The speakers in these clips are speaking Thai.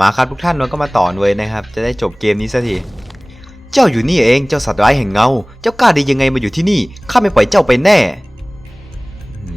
มาครับทุกท่านเราก็มาต่อเลยนะครับ จะได้จบเกมนี้สักทีเจ้าอยู่นี่เองเจ้าสัตว์ร้ายแห่งเงา เจ้ากล้าได้ยังไงมาอยู่ที่นี่ข้าไม่ปล่อยเจ้าไปแน่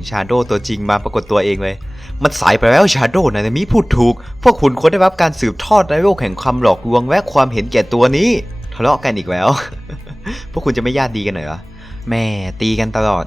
ชาโดตัวจริงมาปรากฏตัวเองเลย มันสายไปแล้วชาโดนะนามิพูดถูก พวกคุณควรได้รับการสืบทอดในโลกแห่งความหลอกลวงและความเห็นแก่ตัวนี้ทะเลาะกันอีกแล้ว พวกคุณจะไม่ญาติดีกันเหรอแม่ตีกันตลอด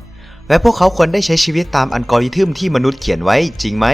และพวกเขาควรได้ใช้ชีวิตตามอัลกอริทึมที่มนุษย์เขียนไว้จริงไหม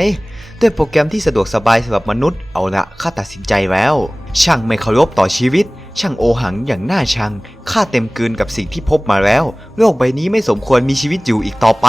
ด้วยโปรแกรมที่สะดวกสบายสำหรับมนุษย์เอาละข้าตัดสินใจแล้ว ช่างไม่เคารพต่อชีวิต ช่างโอหังอย่างน่าชังข้าเต็มเกินกับสิ่งที่พบมาแล้ว โลกใบนี้ไม่สมควรมีชีวิตอยู่อีกต่อไป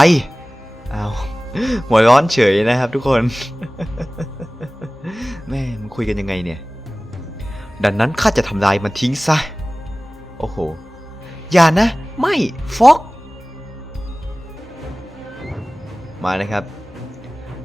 เอาหัวร้อนเฉยนะครับทุกคน แม่มันคุยกันยังไงเนี่ย ดังนั้นข้าจะทำลายมันทิ้งซะ โอ้โห อย่านะ ไม่ ฟอก มานะครับ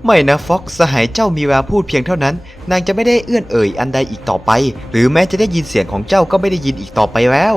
ไม่นะฟ็อกสหายเจ้ามีเวลาพูดเพียงเท่านั้น นางจะไม่ได้เอื้อนเอ่ยอันใดอีกต่อไป หรือแม้จะได้ยินเสียงของเจ้าก็ไม่ได้ยินอีกต่อไปแล้ว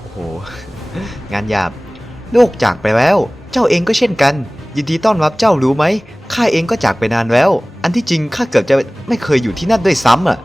โอ้โห งานหยาบ โลกจากไปแล้ว เจ้าเองก็เช่นกัน ยินดีต้อนรับเจ้ารู้ไหมข้าเองก็จากไปนานแล้ว อันที่จริงข้าเกือบจะไม่เคยอยู่ที่นั่นด้วยซ้ำอะ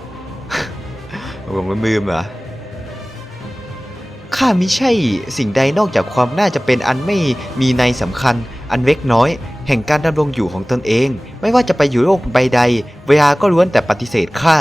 หลงลืมเหรอ ข้ามิใช่สิ่งใดนอกจากความน่าจะเป็นอันไม่มีในสำคัญ อันเล็กน้อย แห่งการดำรงอยู่ของตนเอง ไม่ว่าจะไปอยู่โลกใบใด เวลาก็ล้วนแต่ปฏิเสธข้า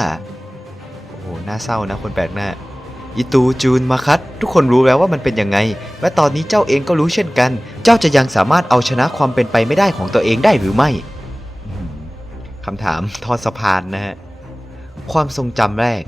โอ้โหน่าเศร้านะคนแปลกหน้าอิตูจูนมาคัดทุกคนรู้แล้วว่ามันเป็นยังไง และตอนนี้เจ้าเองก็รู้เช่นกัน เจ้าจะยังสามารถเอาชนะความเป็นไปไม่ได้ของตัวเองได้หรือไม่คำถามทอดสะพานนะฮะความทรงจำแรก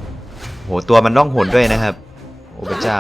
โหตัวมันร่องหนด้วยนะครับ โอ้พระเจ้า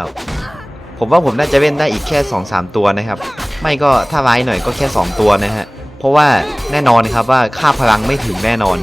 ผมว่าผมน่าจะเล่นได้อีกแค่ 2-3 ตัวนะครับ ไม่ก็ถ้าร้ายหน่อยก็แค่ 2 ตัวนะฮะ เพราะว่าแน่นอนครับว่าค่าพลังไม่ถึงแน่นอน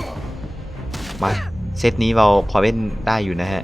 มาเซตนี้เราพอเล่นได้อยู่นะฮะ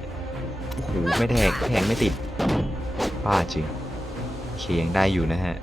โอ้โหไม่แทงแทงไม่ติดบ้าจริงเคียงได้อยู่นะฮะ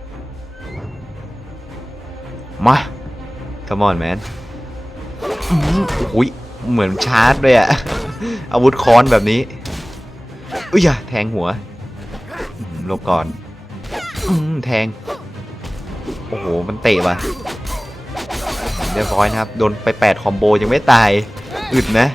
มา come on man อืมโอ้ยเหมือนชาร์จเลยอะอาวุธค้อนแบบนี้ อุ้ยอย่าแทงหัว หลบก่อนอแทง โอ้โห มันเตะว่ะเรียบร้อยนะครับ โดนไป 8 คอมโบยังไม่ตาย อึดนะ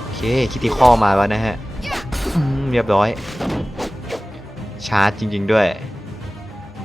โอเค คิดที่ข้อมาแล้วนะฮะเรียบร้อย ชาร์จจริง ๆ ด้วย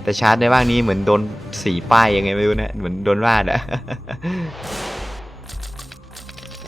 แต่ชาร์จในบ้างนี้เหมือนโดนสีป้ายยังไงไม่รู้นะ เหมือนโดนวาดอะ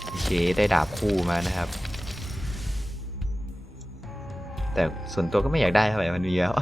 โอเค ได้ดาบคู่มานะครับ แต่ส่วนตัวก็ไม่อยากได้เท่าไหร่มันมีแล้ว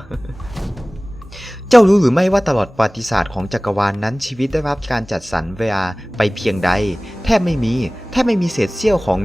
เจ้ารู้หรือไม่ว่าตลอดประวัติศาสตร์ของจักรวาลนนั้นชีวิตได้รับการจัดสรรเวลาไปเพียงใด แทบไม่มี แทบไม่มีเศษเสี้ยวของ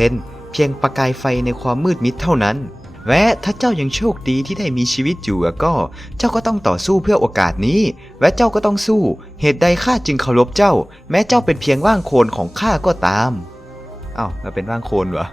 1%เพียงประกายไฟในความมืดมิดเท่านั้นและถ้าเจ้ายังโชคดีที่ได้มีชีวิตอยู่ก็ เจ้าก็ต้องต่อสู้เพื่อโอกาสนี้ และเจ้าก็ต้องสู้ เหตุใดข้าจึงเคารพเจ้า แม้เจ้าเป็นเพียงร่างโคลนของข้าก็ตามอ้าวเราเป็นร่างโคลนเหรอ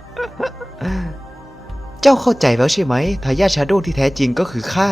เจ้าเข้าใจแล้วใช่ไหมทายาทชาโดที่แท้จริงก็คือข้า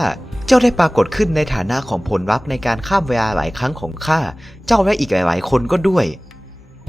เจ้าได้ปรากฏขึ้นในฐานะของผลลัพธ์ในการข้ามเวลาหลายครั้งของข้า เจ้าและอีกหลาย ๆ คนก็ด้วย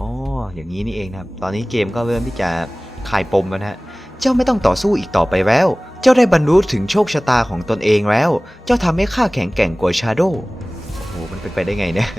อ๋อ อย่างนี้นี่เองนะครับ ตอนนี้เกมก็เริ่มที่จะคลายปมแล้วนะฮะ เจ้าไม่ต้องต่อสู้อีกต่อไปแล้ว เจ้าได้บรรลุถึงโชคชะตาของตนเองแล้ว เจ้าทำให้ข้าแข็งแกร่งกว่าชาโดโอ้โห มันเป็นไปได้ไงเนี่ย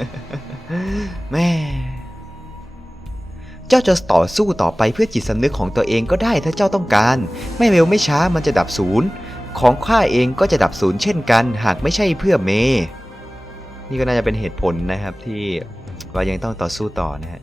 แม่ จ้าจะต่อสู้ต่อไปเพื่อจิตสำนึกของตัวเองก็ได้ถ้าเจ้าต้องการ ไม่เร็วไม่ช้ามันจะดับศูนย์ของข้าเองก็จะดับศูนย์เช่นกัน หากไม่ใช่เพื่อเม นี่ก็น่าจะเป็นเหตุผลนะครับที่เรายังต้องต่อสู้ต่อนะฮะ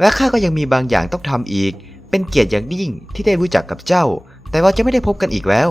และข้าก็ยังมีบางอย่างต้องทำอีก เป็นเกียรติอย่างยิ่งที่ได้รู้จักกับเจ้า แต่เราจะไม่ได้พบกันอีกแล้ว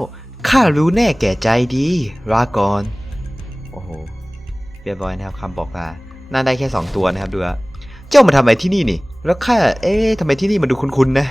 ข้ารู้แน่แก่ใจดีลาก่อนโอ้โหเรียบร้อยนะครับคำบอกลาน่าได้แค่ 2 ตัวนะครับดูอะ เจ้ามาทำอะไรที่นี่นี่ แล้วข้าเอ๊ะทำไมที่นี่มันดูคุ้นๆนะ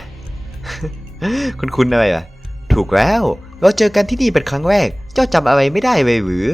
คุ้นๆอะไรอะถูกแล้ว เราเจอกันที่นี่เป็นครั้งแรก เจ้าจำอะไรไม่ได้เลยหรือ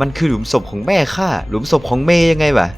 มันคือหลุมศพของแม่ข้า หลุมศพของเมย์ยังไงวะ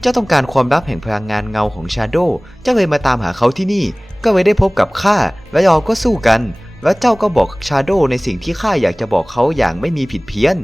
เจ้าต้องการความลับแห่งพลังงานเงาของชาโดเจ้าเลยมาตามหาเขาที่นี่ ก็เลยได้พบกับข้า และเราก็สู้กัน แล้วเจ้าก็บอกชาโดในสิ่งที่ข้าอยากจะบอกเขาอย่างไม่มีผิดเพี้ยน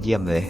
เยี่ยมเลย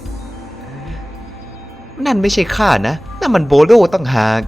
นั่นไม่ใช่ข้านะนั่นมันโบโดตั้งหาก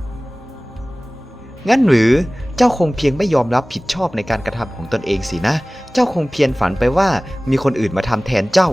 งั้นหรือเจ้าคงเพียงไม่ยอมรับผิดชอบในการกระทำของตนเองสินะ เจ้าคงเพียรฝันไปว่ามีคนอื่นมาทำแทนเจ้า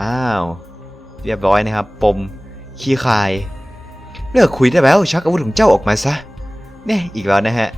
อ้าว เรียบร้อยนะครับ ปม ขี้คาย เลิกคุยได้แล้ว ชักอาวุธของเจ้าออกมาซะ เนี่ยอีกแล้วนะฮะ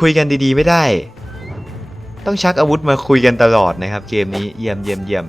คุยกันดีๆไม่ได้ ต้องชักอาวุธมาคุยกันตลอดนะครับ เกมนี้เยี่ยมเยี่ยมเยี่ยม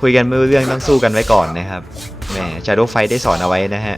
คุยกันไม่รู้เรื่องต้องสู้กันไว้ก่อนนะครับแหมชาโดไฟได้สอนเอาไว้นะฮะ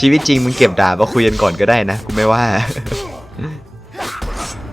ชีวิตจริงมึงเก็บดาบมาคุยกันก่อนก็ได้นะกูไม่ว่า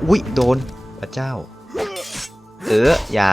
อุ้ยโดนพระเจ้า เอออย่า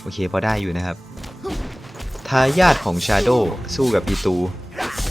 โอเคพอได้อยู่นะครับทายาทของชาโดสู้กับอีตู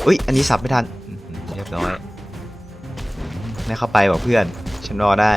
อุ้ยอันนี้สับไม่ทันเรียบร้อยไม่เข้าไปบอกเพื่อนฉันรอได้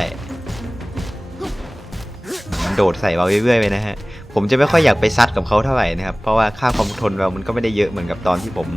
มันโดดใส่เราเรื่อยๆไปนะฮะ ผมจะไม่ค่อยอยากไปซัดกับเขาเท่าไหร่นะครับ เพราะว่าค่าความทนเรามันก็ไม่ได้เยอะเหมือนกับตอนที่ผม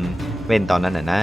เล่นตอนนั้นน่ะนะ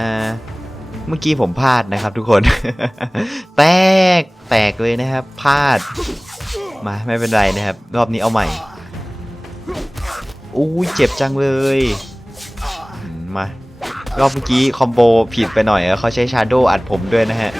เมื่อกี้ผมพลาดนะครับ ทุกคน แตกแตกเลยนะครับพลาด มาไม่เป็นไรนะครับ รอบนี้เอาใหม่อุ้เจ็บจังเลยมารอบเมื่อกี้คอมโบผิดไปหน่อยแล้วเขาใช้ชาโดอัดผมด้วยนะฮะ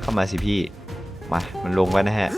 เข้ามาสิพี่ มา มันลงไว้นะฮะ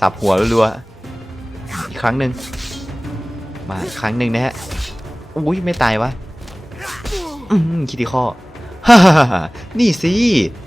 สับหัวรัวๆ อีกครั้งหนึ่งมาอีกครั้งหนึ่งนะฮะอุ้ยไม่ตายวะอืมคิดที่ข้อฮ่าฮ่าฮ่นี่สิ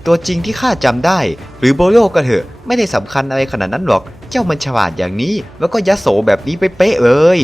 ตัวจริงที่ข้าจำได้ หรือโบโลก็เถอะ ไม่ได้สำคัญอะไรขนาดนั้นหรอก เจ้ามันฉลาดอย่างนี้ แล้วก็ยโสแบบนี้เป๊ะเลย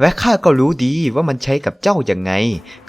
และข้าก็รู้ดีว่ามันใช้กับเจ้าอย่างไง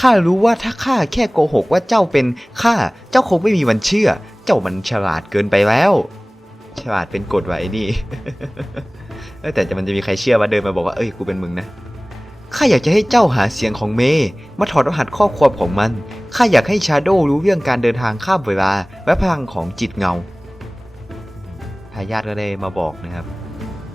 ข้ารู้ว่าถ้าข้าแค่โกหกว่าเจ้าเป็นข้า เจ้าคงไม่มีวันเชื่อ เจ้ามันฉลาดเกินไปแล้ว ฉลาดเป็นกฎไว้นี่ แต่จะมันจะมีใครเชื่อว่าเดินมาบอกว่าเอ้ยกูเป็นมึงนะข้าอยากจะให้เจ้าหาเสียงของเมย์มาถอดรหัสข้อความของมันข้าอยากให้ชาโดรู้เรื่องการเดินทางข้ามเวลาและพลังของจิตเงาทายาทก็ได้มาบอกนะครับ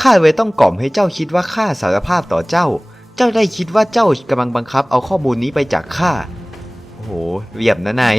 ข้าเลยต้องกล่อมให้เจ้าคิดว่าข้าสารภาพต่อเจ้า เจ้าได้คิดว่าเจ้ากำลังบังคับเอาข้อมูลนี้ไปจากข้าโอ้โหเรียบนะนาย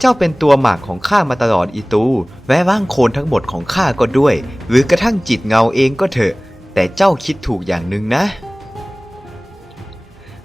เจ้าเป็นตัวหมากของข้ามาตลอดอีตู แม้ร่างโคลนทั้งหมดของข้าก็ด้วย หรือกระทั่งจิตเงาเองก็เถอะ แต่เจ้าคิดถูกอย่างหนึ่งนะ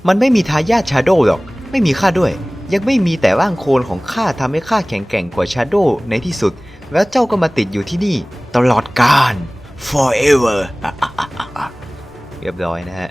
มันไม่มีทายาทชาโดหรอก ไม่มีข้าด้วย ยังไม่มีแต่ร่างโคลนของข้าทำให้ข้าแข็งแกร่งกว่าชาโดในที่สุด แล้วเจ้าก็มาติดอยู่ที่นี่ ตลอดกาล forever เรียบร้อยนะฮะ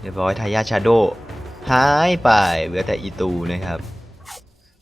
เรียบร้อยทายาทชาโดหายไปเหลือแต่อีตูนะครับ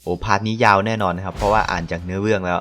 โอ้พาร์ทนี้ยาวแน่นอนนะครับ เพราะว่าอ่านจากเนื้อเรื่องแล้ว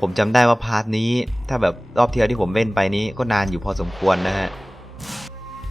ผมจำได้ว่าพาร์ทนี้ ถ้าแบบรอบเที่แล้วที่ผมเล่นไปนี้ก็นานอยู่พอสมควรนะฮะ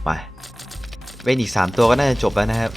มาเว้นอีก 3 ตัวก็น่าจะจบแล้วนะครับ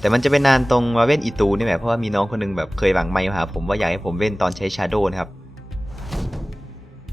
แต่มันจะเป็นนานตรงมาเว้นอีตูนี่แหละเพราะว่ามีน้องคนหนึงแบบเคยหวังไมค์มาหาผมว่าอยากให้ผมเว้นตอนใช้ชาโดนะครับ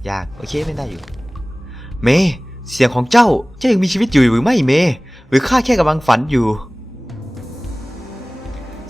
ยากโอเคไม่ได้อยู่ เม เสียงของเจ้าเจ้ายังมีชีวิตอยู่หรือไม่เม หรือข้าแค่กำลังฝันอยู่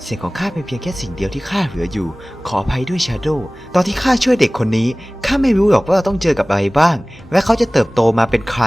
เสียงของข้าเป็นเพียงแค่สิ่งเดียวที่ข้าเหลืออยู่ ขออภัยด้วยชาโดตอนที่ข้าช่วยเด็กคนนี้ข้าไม่รู้หรอกว่าเราต้องเจอกับอะไรบ้าง และเขาจะเติบโตมาเป็นใคร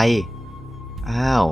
อ้าว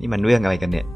นี่มันเรื่องอะไรกันเนี่ย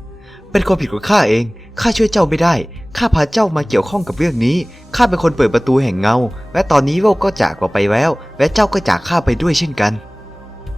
เป็นความผิดของข้าเอง ข้าช่วยเจ้าไม่ได้ ข้าพาเจ้ามาเกี่ยวข้องกับเรื่องนี้ ข้าเป็นคนเปิดประตูแห่งเงา และตอนนี้โลกก็จากเราไปแล้ว และเจ้าก็จากข้าไปด้วยเช่นกัน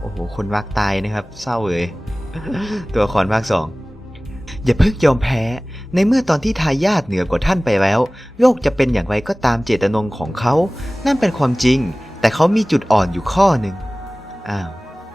โอ้โห คนรักตายนะครับ เศร้าเลย ตัวละครภาคสอง อย่าเพิ่งยอมแพ้ ในเมื่อตอนที่ทายาทเหนือกว่าท่านไปแล้ว โลกจะเป็นอย่างไรก็ตามเจตนงของเขา นั่นเป็นความจริง แต่เขามีจุดอ่อนอยู่ข้อหนึ่งอ้าว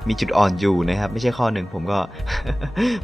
มีจุดอ่อนอยู่นะครับ ไม่ใช่ข้อหนึ่งผมก็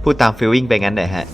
พูดตามฟีลลิ่งไปงั้นแหละฮะ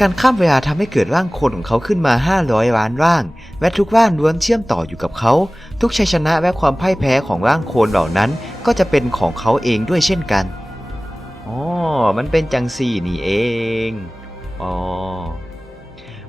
การข้ามเวลาทำให้เกิดร่างคนของเขาขึ้นมา 500ล้านร่าง และทุกร่างล้วนเชื่อมต่ออยู่กับเขา ทุกชัยชนะและความพ่ายแพ้ของร่างโคนเหล่านั้น ก็จะเป็นของเขาเองด้วยเช่นกัน อ๋อ มันเป็นจังสี่นี่เอง อ๋อ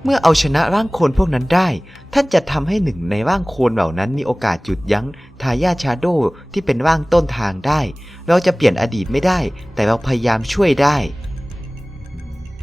เมื่อเอาชนะร่างโคลนพวกนั้นได้ ท่านจะทำให้หนึ่งในร่างโคลนเหล่านั้นมีโอกาสหยุดยั้งทายาชาโดที่เป็นร่างต้นทางได้ เราจะเปลี่ยนอดีตไม่ได้ แต่เราพยายามช่วยได้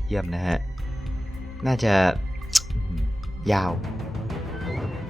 เยี่ยมนะฮะ น่าจะยาว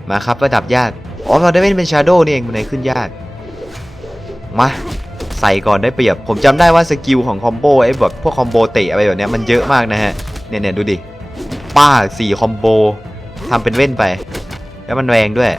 มาครับระดับยาก อ๋อเราได้เล่นเป็นชาโดนี่เองมันเลยขึ้นยาก มา ใส่ก่อนได้เปรียบ ผมจำได้ว่าสกิลของคอมโบไอ้แบบพวกคอมโบเตะอะไรแบบเนี้ยมันเยอะมากนะฮะ เนี่ยเนี่ยดูดิ ป้าสี่คอมโบทำเป็นเว้นไป แล้วมันแรงด้วย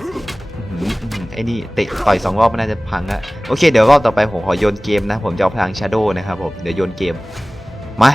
ไอ้นี่เตะต่อยสองรอบมันน่าจะพังละโอเค เดี๋ยวรอบต่อไปผมขอโยนเกมนะ ผมจะเอาพลังชาโดนะครับผม เดี๋ยวโยนเกม มา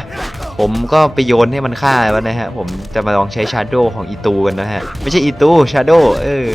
ผมก็ไปโยนให้มันฆ่าแล้วนะฮะ ผมจะมาลองใช้ชาโดของอีตูกันนะฮะ ไม่ใช่อีตูชาโดเออ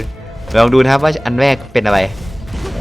ลองดูนะครับว่าอันแรกเป็นอะไร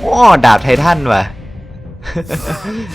อ๋อดาบไททันว่ะ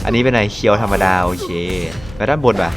อันนี้เป็นอะไรเคียวธรรมดาโอเคแล้วด้านบนปะ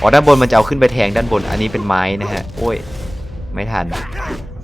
อ๋อด้านบนมันจะเอาขึ้นไปแทงด้านบน อันนี้เป็นไม้นะฮะโอ้ยไม่ทัน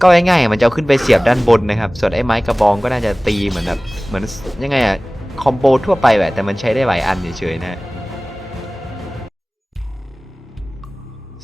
ก็ง่ายๆมันจะเอาขึ้นไปเสียบด้านบนนะครับ ส่วนไอ้ไม้กระบองก็น่าจะตีเหมือนแบบเหมือนยังไงอะคอมโบทั่วไปแหละแต่มันใช้ได้หลายอันเฉยๆนะฮะ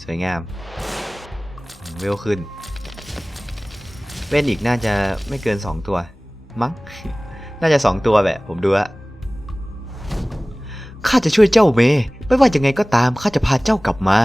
สวยงามเวลขึ้น เว้นอีกน่าจะไม่เกิน 2 ตัว มั้ง น่าจะ 2 ตัวแหละผมดูอะ ข้าจะช่วยเจ้าเมย์ไม่ว่ายังไงก็ตามข้าจะพาเจ้ากลับมา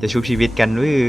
จะชุบชีวิตกันหรือ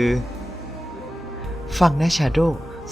ฟังนะชาโด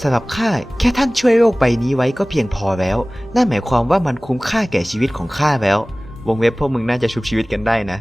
สำหรับข้าแค่ท่านช่วยโลกใบนี้ไว้ก็เพียงพอแล้ว นั่นหมายความว่ามันคุ้มค่าแก่ชีวิตของข้าแล้ว วงเว็บพวกมึงน่าจะชุบชีวิตกันได้นะ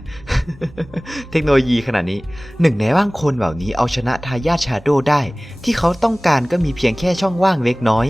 เทคโนโลยีขนาดนี้ หนึ่งในว่างคนเหล่านี้เอาชนะทายาทชาโดได้ ที่เขาต้องการก็มีเพียงแค่ช่องว่างเล็กน้อย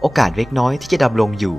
โอกาสเล็กน้อยที่จะดำรงอยู่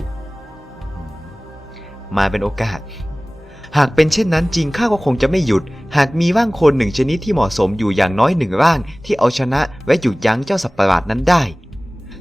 มาเป็นโอกาส หากเป็นเช่นนั้นจริงข้าก็คงจะไม่หยุด หากมีร่างคนหนึ่งชนิดที่เหมาะสมอยู่อย่างน้อยหนึ่งร่าง ที่เอาชนะและหยุดยั้งเจ้าสัตว์ประหลาดนั้นได้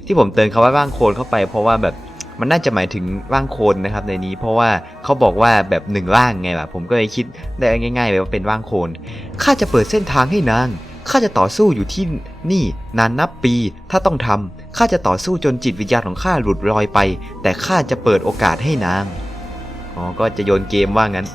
ที่ผมเตือนเขาว่าร่างโคนเข้าไป เพราะว่าแบบมันน่าจะหมายถึงร่างโคนนะครับในนี้เพราะว่าเขาบอกว่าแบบหนึ่งร่างไงล่ะผมก็เลยคิดได้ง่ายๆเลยว่าเป็นร่างโคนข้าจะเปิดเส้นทางให้นางข้าจะต่อสู้อยู่ที่นี่นานนับปี ถ้าต้องทำข้าจะต่อสู้จนจิตวิญญาณของข้าหลุดลอยไป แต่ข้าจะเปิดโอกาสให้นางอ๋อก็จะโยนเกมว่างั้น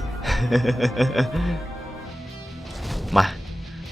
มา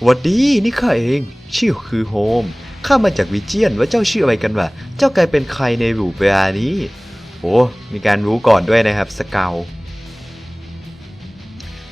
วัดดีนี่ข้าเอง ชื่อคือโฮม ข้ามาจากวิเจียนว่าเจ้าชื่ออะไรกันวะ เจ้ากลายเป็นใครในรูปเวลานี้โอ้มีการรู้ก่อนด้วยนะครับสเกล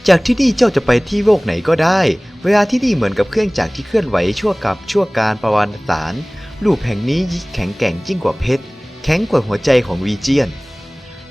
จากที่นี่เจ้าจะไปที่โลกไหนก็ได้ เวลาที่นี่เหมือนกับเครื่องจักรที่เคลื่อนไหวชั่วกับชั่วการประวัติศาสตร์รูปแห่งนี้แข็งแกร่งยิ่งกว่าเพชร แข็งกว่าหัวใจของวีเจียน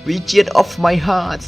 Region of my heart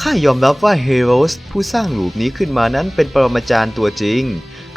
ข้ายอมรับว่าเฮโรสผู้สร้างรูปนี้ขึ้นมานั้นเป็นปรมาจารย์ตัวจริง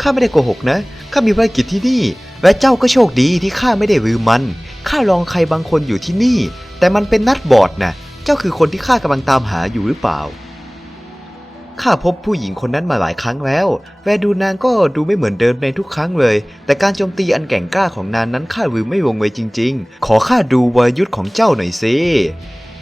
ข้าไม่ได้โกหกนะ ข้ามีภารกิจที่นี่ และเจ้าก็โชคดีที่ข้าไม่ได้ลืมมัน ข้าลองใครบางคนอยู่ที่นี่ แต่มันเป็นนัดบอดนะเจ้าคือคนที่ข้ากำลังตามหาอยู่หรือเปล่า ข้าพบผู้หญิงคนนั้นมาหลายครั้งแล้ว แวดูนางก็ดูไม่เหมือนเดิมในทุกครั้งเลย แต่การโจมตีอันแก่งกล้าของนางนั้นข้าลืมไม่วงไว้จริง ๆ ขอข้าดูวรยุทธของเจ้าหน่อยสิ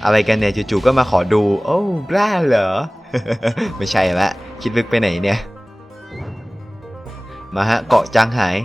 อะไรกันเนี่ยจู่ๆก็มาขอดู โอ้กล้าเหรอ ไม่ใช่ละ คิดลึกไปไหนเนี่ย มาฮะ เกาะจางหาย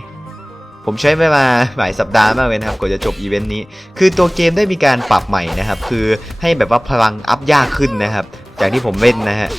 ผมใช้เวลาหลายสัปดาห์มากเลยนะครับกว่าจะจบอีเวนต์นี้ คือตัวเกมได้มีการปรับใหม่นะครับ คือให้แบบว่าพลังอัพยากขึ้นนะครับ จากที่ผมเล่นนะฮะ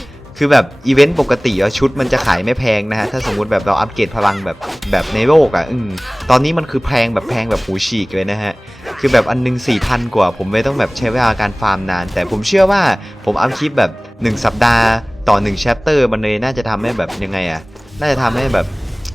คือแบบอีเวนต์ปกติแล้วชุดมันจะขายไม่แพงนะฮะ ถ้าสมมุติแบบเราอัปเกรดพลังแบบแบบในโลกอะอืมตอนนี้มันคือแพงแบบแพงแบบหูฉีกเลยนะฮะ คือแบบอันหนึง4ี่พันกว่า ผมไม่ต้องแบบใช้เวลาการฟาร์มนาน แต่ผมเชื่อว่าผมอัพคลิปแบบ 1 สัปดาห์ต่อ1 chapter มันเลยน่าจะทำให้แบบยังไงอะน่าจะทำให้แบบ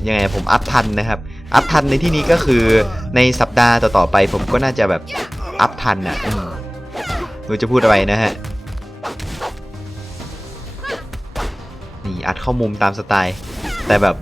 ยังไงผมอัพทันนะครับ อัพทันในที่นี้ก็คือในสัปดาห์ต่อๆไป ผมก็น่าจะแบบอัพทันอะหนูจะพูดอะไรนะฮะ นี่อัดเข้ามุมตามสไตล์ แต่แบบ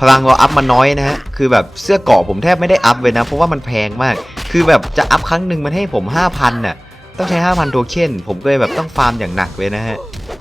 พลังเราอัพมาน้อยนะฮะ คือแบบเสื้อเกาะผมแทบไม่ได้อัพเลยนะ เพราะว่ามันแพงมาก คือแบบจะอัพครั้งหนึ่งมันให้ผม 5,000น่ะ ต้องใช้ 5,000โทเค็นผมก็เลยแบบต้องฟาร์มอย่างหนักเลยนะฮะ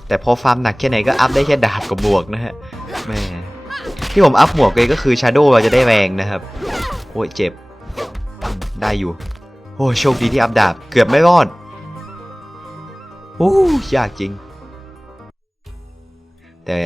แต่พอฟาร์มหนักแค่ไหนก็อัพได้แค่ดาบกับบวกนะฮะ แม่ที่ผมอัพหมวกเลยก็คือชาโดเราจะได้แรงนะครับ โอ้ยเจ็บ ได้อยู่ โอ้โชคดีที่อัพดาบ เกือบไม่รอด โอ้ยากจริง แต่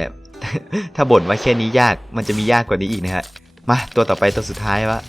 ถ้าบ่นว่าแค่นี้ยากมันจะมียากกว่านี้อีกนะฮะมาตัวต่อไปตัวสุดท้ายวะ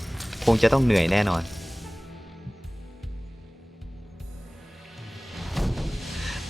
คงจะต้องเหนื่อยแน่นอน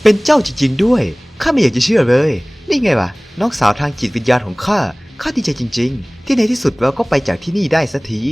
เป็นเจ้าจริงๆด้วยข้าไม่อยากจะเชื่อเลย นี่ไงวะน้องสาวทางจิตวิญญาณของข้าข้าดีใจจริง ๆ ที่ในที่สุดเราก็ไปจากที่นี่ได้สักที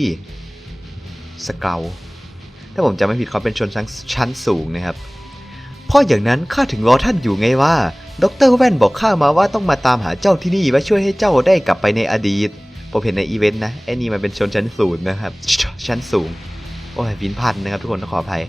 สเกลถ้าผมจำไม่ผิดเขาเป็นชนชั้นชั้นสูงนะครับ เพราะอย่างนั้นข้าถึงรอท่านอยู่ไงว่า ดรแว่นบอกข้ามาว่าต้องมาตามหาเจ้าที่นี่และช่วยให้เจ้าได้กลับไปในอดีตผมเห็นในอีเวนต์นะไอ้นี่มันเป็นชนชั้นสูงนะครับ ชั้นสูง โอ้ยวินพันนะครับทุกคนต้องขออภัย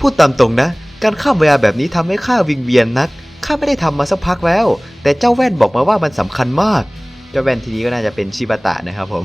พูดตามตรงนะ การข้ามเวลาแบบนี้ทำให้ข้าวิงเวียนนักข้าไม่ได้ทำมาสักพักแล้ว แต่เจ้าแว่นบอกมาว่ามันสำคัญมาก เจ้าแว่นทีนี้ก็น่าจะเป็นชิบาตะนะครับผม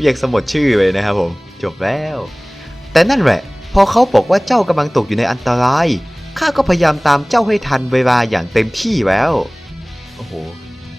เรียกสมดชื่อเลยนะครับผมจบแล้ว แต่นั่นแหละ พอเขาบอกว่าเจ้ากำลังตกอยู่ในอันตราย ข้าก็พยายามตามเจ้าให้ทันเวลาอย่างเต็มที่แล้ว โอ้โห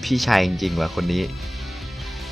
พี่ชายจริงๆว่ะคนนี้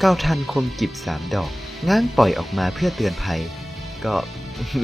ก้าวทันคมกิบสามดอกง้างปล่อยออกมาเพื่อเตือนภัย ก็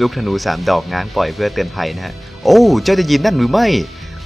ลูกธนูสามดอกง้างปล่อยเพื่อเตือนภัยนะฮะ โอ้เจ้าได้ยินนั่นหรือไม่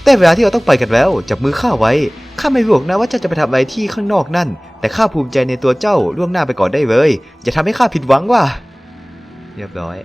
แต่เวลาที่เราต้องไปกันแล้ว จับมือข้าไว้ ข้าไม่รู้หรอกนะว่าเจ้าจะไปทำอะไรที่ข้างนอกนั่น แต่ข้าภูมิใจในตัวเจ้าล่วงหน้าไปก่อนได้เลย อย่าทำให้ข้าผิดหวังว่ะ เรียบร้อย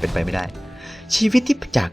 เป็นไปไม่ได้ ชีวิตที่จาก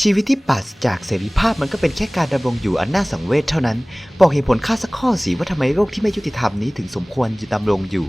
ชีวิตที่ปราศจากเสรีภาพมันก็เป็นแค่การดำรงอยู่อันน่าสังเวชเท่านั้น บอกเหตุผลข้าสักข้อสิว่าทำไมโลกที่ไม่ยุติธรรมนี้ถึงสมควรจะดำรงอยู่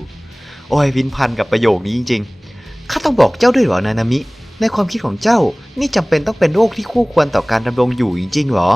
โอ้ยวินพันกับประโยคนี้จริงๆข้าต้องบอกเจ้าด้วยหรอนานามิ ในความคิดของเจ้า นี่จำเป็นต้องเป็นโรคที่คู่ควรต่อการดำรงอยู่จริงๆหรอ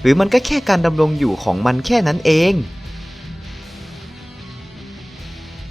หรือมันก็แค่การดำรงอยู่ของมันแค่นั้นเอง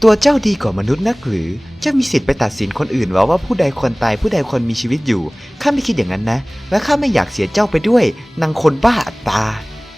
ตัวเจ้าดีกว่ามนุษย์นักหรือ เจ้ามีสิทธิ์ไปตัดสินคนอื่นเหรอว่าผู้ใดควรตายผู้ใดควรมีชีวิตอยู่ ข้าไม่คิดอย่างนั้นนะ และข้าไม่อยากเสียเจ้าไปด้วย นางคนบ้าอัตตา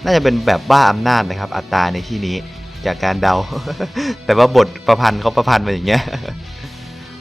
น่าจะเป็นแบบบ้าอำนาจนะครับ อัตตาในที่นี้ จากการเดา แต่ว่าบทประพันธ์เขาประพันธ์มาอย่างเงี้ย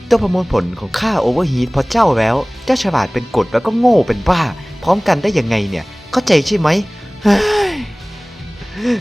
ตัวประมวลผลของข้าโอเวอร์ฮีทเพราะเจ้าแล้ว เจ้าฉลาดเป็นกฎแล้วก็โง่เป็นบ้า พร้อมกันได้ยังไงเนี่ย เข้าใจใช่ไหม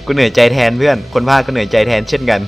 กูเหนื่อยใจแทนเพื่อน คนพาก็เหนื่อยใจแทนเช่นกัน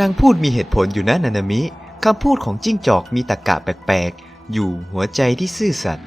นางพูดมีเหตุผลอยู่นะนานามิ คำพูดของจิ้งจอกมีตะกะแปลกๆ อยู่หัวใจที่ซื่อสัตย์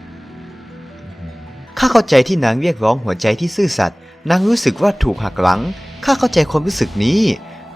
ข้าเข้าใจที่นางเรียกร้องหัวใจที่ซื่อสัตย์ นางรู้สึกว่าถูกหักหลัง ข้าเข้าใจความรู้สึกนี้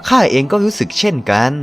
ข้าเองก็รู้สึกเช่นกัน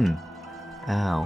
อ้าว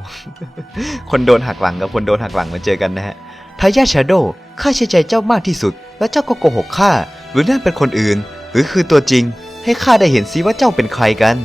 คนโดนหักหลังกับคนโดนหักหลังมาเจอกันนะฮะ ทายาชาโด ข้าเชื่อใจเจ้ามากที่สุด แล้วเจ้าก็โกหกข้า หรือนั่นเป็นคนอื่น หรือคือตัวจริง ให้ข้าได้เห็นซิว่าเจ้าเป็นใครกัน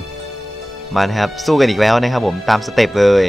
มานะครับสู้กันอีกแล้วนะครับผมตามสเต็ปเลย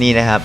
นี่นะครับ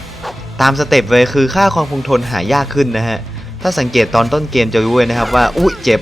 ตามสเต็ปเลยคือค่าความคงทนหายากขึ้นนะฮะถ้าสังเกตตอนต้นเกมจะรู้เลยนะครับว่าอุ้ยเจ็บ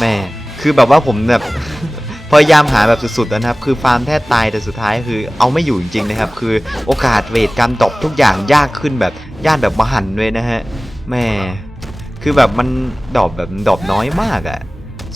แม่คือแบบว่าผมแบบพยายามหาแบบสุดๆนะครับ คือฟาร์มแทบตายแต่สุดท้ายคือเอาไม่อยู่จริงๆนะครับ คือโอกาสเวทการตบทุกอย่างยากขึ้นแบบยานแบบมหันเลยนะฮะแม่คือแบบมันดอบแบบดอบน้อยมากอะ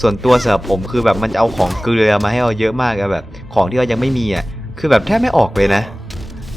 ส่วนตัวสำหรับผมคือแบบมันจะเอาของเกลือมาให้เราเยอะมากอะแบบ ของที่เรายังไม่มีอะคือแบบแทบไม่ออกเลยนะ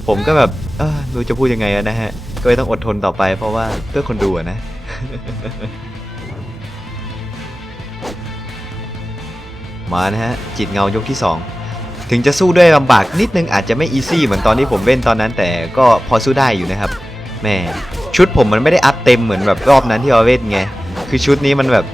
ผมก็แบบเออไม่รู้จะพูดยังไงนะฮะ ก็เลยต้องอดทนต่อไป เพราะว่าเพื่อคนดูนะมานะฮะจิตเงายกที่ 2 ถึงจะสู้ด้วยลำบากนิดนึงอาจจะไม่อีซี่เหมือนตอนที่ผมเล่นตอนนั้น แต่ก็พอสู้ได้อยู่นะครับแม่ชุดผมมันไม่ได้อัพเต็มเหมือนแบบรอบนั้นที่เราเล่นไงคือชุดนี้มันแบบ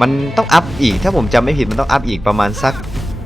มันต้องอัพอีก ถ้าผมจำไม่ผิดมันต้องอัพอีกประมาณสัก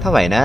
เท่าไหร่นะ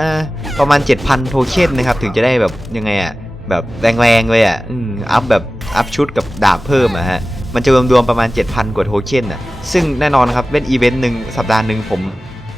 ประมาณ 7,000 โทเค็นนะครับ ถึงจะได้แบบยังไงอะแบบแรงๆเลยอะอืมอัพแบบอัพชุดกับดาบเพิ่มอะฮะมันจะรวมๆประมาณ 7,000 กว่าโทเค็นอะซึ่งแน่นอนครับเล่นอีเวนต์หนึ่งสัปดาห์หนึ่งผม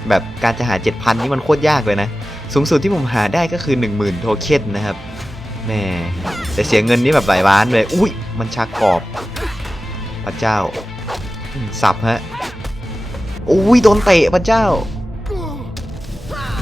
แบบการจะหา 7,000 นี่มันโคตรยากเลยนะ สูงสุดที่ผมหาได้ก็คือ 10,000 โทเค็นนะครับแม่แต่เสียเงินนี่แบบหลายล้านเลย อุ้ยมันชักกรอบ พระเจ้าสับฮะ อุ้ยโดนเตะพระเจ้า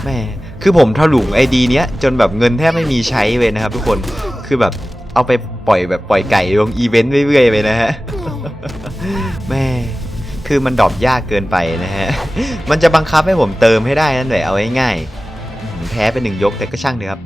แม่คือผมถลุงไอดีเนี้ยจนแบบเงินแทบไม่มีใช้เลยนะครับ ทุกคนคือแบบเอาไปปล่อยแบบปล่อยไก่ลงอีเวนต์เรื่อยๆไปนะฮะแม่คือมันดรอปยากเกินไปนะฮะ มันจะบังคับให้ผมเติมให้ได้นั่นแหละเอาง่ายๆผมแพ้ไปหนึ่งยกแต่ก็ช่างเถอะครับ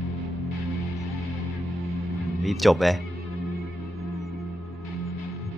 รีบจบเลย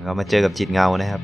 แล้วมาเจอกับจิตเงานะครับ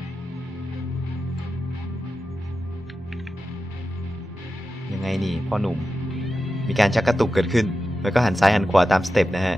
ไงนี่พ่อหนุ่ม มีการชักกระตุกเกิดขึ้น แล้วก็หันซ้ายหันขวาตามสเต็ปนะฮะ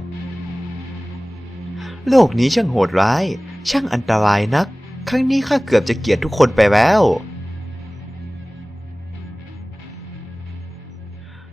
โลกนี้ช่างโหดร้าย ช่างอันตรายนัก ครั้งนี้ข้าเกือบจะเกลียดทุกคนไปแล้ว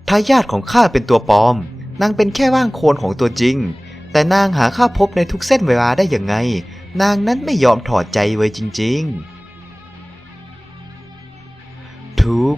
ทายาทของข้าเป็นตัวปลอม นางเป็นแค่ร่างโคลนของตัวจริง แต่นางหาข้าพบในทุกเส้นเวลาได้อย่างไง นางนั้นไม่ยอมถอดใจไว้จริง ๆ ทุก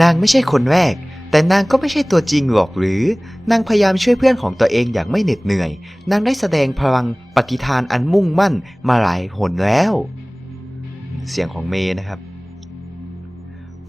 นางไม่ใช่คนแรก แต่นางก็ไม่ใช่ตัวจริงหรอกหรือ นางพยายามช่วยเพื่อนของตัวเองอย่างไม่เหน็ดเหนื่อย นางได้แสดงพลังปฏิทานอันมุ่งมั่นมาหลายหนแล้ว เสียงของเมย์นะครับ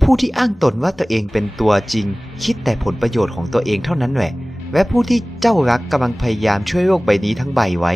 ผู้ที่อ้างตนว่าตัวเองเป็นตัวจริง คิดแต่ผลประโยชน์ของตัวเองเท่านั้นแหละ และผู้ที่เจ้ารักกำลังพยายามช่วยโลกใบนี้ทั้งใบไว้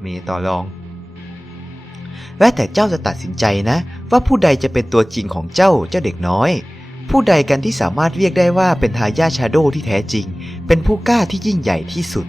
เมย์ต่อรอง และแต่เจ้าจะตัดสินใจนะ ว่าผู้ใดจะเป็นตัวจริงของเจ้าเจ้าเด็กน้อย ผู้ใดกันที่สามารถเรียกได้ว่าเป็นทายาทชาโดที่แท้จริง เป็นผู้กล้าที่ยิ่งใหญ่ที่สุด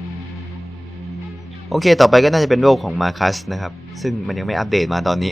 โอเค ต่อไปก็น่าจะเป็นโลกของมาคัสนะครับ ซึ่งมันยังไม่อัปเดตมาตอนนี้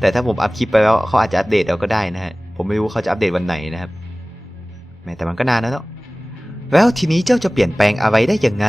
แต่ถ้าผมอัพคลิปไปแล้วเขาอาจจะอัปเดตแล้วก็ได้นะฮะผมไม่รู้เขาจะอัปเดตวันไหนนะครับแหมแต่มันก็นานแล้วเนาะ แล้วทีนี้เจ้าจะเปลี่ยนแปลงอะไรได้ยังไง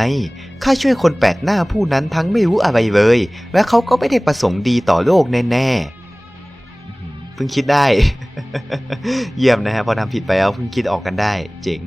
ข้าช่วยคนแปลกหน้าผู้นั้นทั้งไม่รู้อะไรเลย และเขาก็ไม่ได้ประสงค์ดีต่อโลกแน่ๆเพิ่งคิดได้ เยี่ยมนะฮะพอทำผิดไปแล้วเพิ่งคิดออกกันได้ เจ๋ง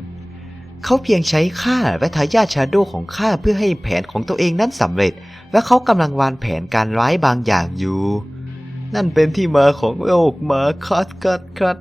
เขาเพียงใช้ข้าและทายาทชาโดของข้าเพื่อให้แผนของตัวเองนั้นสำเร็จ และเขากำลังวางแผนการร้ายบางอย่างอยู่ นั่นเป็นที่มาของโลกมาคัดคัดคัด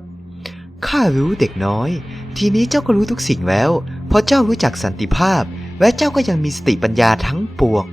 ข้ารู้เด็กน้อย ทีนี้เจ้าก็รู้ทุกสิ่งแล้ว เพราะเจ้ารู้จักสันติภาพ และเจ้าก็ยังมีสติปัญญาทั้งปวง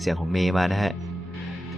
เสียงของเมย์มานะฮะ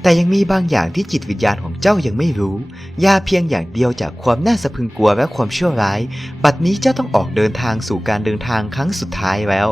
แต่ยังมีบางอย่างที่จิตวิญญาณของเจ้ายังไม่รู้ ยาเพียงอย่างเดียวจากความน่าสะพึงกลัวและความชั่วร้าย บัดนี้เจ้าต้องออกเดินทางสู่การเดินทางครั้งสุดท้ายแล้ว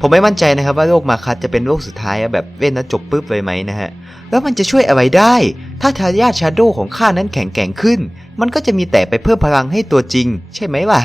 ผมไม่มั่นใจนะครับว่าโลกมาคัสจะเป็นโลกสุดท้ายแบบเล่นแล้วจบปุ๊บเลยไหมนะฮะ แล้วมันจะช่วยอะไรได้ ถ้าทายาทชาโดของข้านั้นแข็งแกร่งขึ้น มันก็จะมีแต่ไปเพิ่มพลังให้ตัวจริง ใช่ไหมล่ะ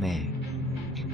แม่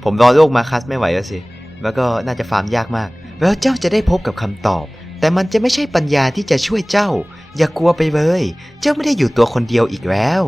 ผมรอโลกมาคัสไม่ไหวแล้วสิ แล้วก็น่าจะฟาร์มยากมาก แล้วเจ้าจะได้พบกับคำตอบ แต่มันจะไม่ใช่ปัญญาที่จะช่วยเจ้า อย่ากลัวไปเลย เจ้าไม่ได้อยู่ตัวคนเดียวอีกแล้ว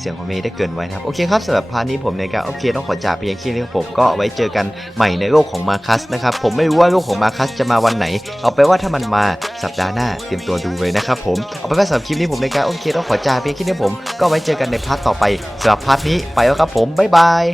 เสียงของเมย์ได้เกินไว้นะครับ โอเคครับสำหรับพาร์ทนี้ผมในการโอเคต้องขอจากไปยังที่นี้ครับผมก็ไว้เจอกันใหม่ในโลกของมาคัสนะครับ ผมไม่รู้ว่าโลกของมาคัสจะมาวันไหน เอาไปว่าถ้ามันมาสัปดาห์หน้าเตรียมตัวดูเลยนะครับผมเอาไปว่าสำหรับคลิปนี้ผมในการโอเคต้องขอจากไปยังที่นี้ผมก็ไว้เจอกันในพาร์ทต่อไปสำหรับพาร์ทนี้ไปแล้วครับผมบ๊ายบาย